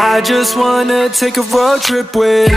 I just wanna take a road trip with you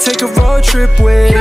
Take a road trip with you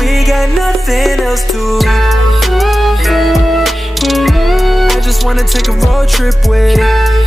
We got nothing else to do. I just wanna take a road trip with you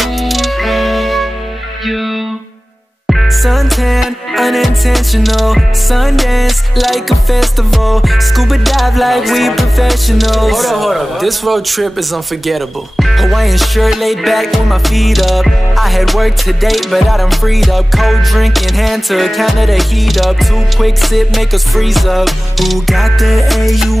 Suntan, unintentional Sundance, like a festival. Scuba dive like we professionals. Hold up, hold up, this road trip is unforgettable. Hawaiian shirt laid back with my feet up. I had work today, but I done freed up. Cold drink in hand to counter the heat up. Too quick sip, make us freeze up. Who got the AUX now? Play the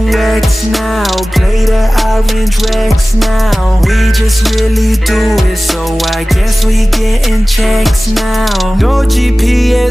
orange Rex now. We just really do it, so I guess we getting checks now. No GPS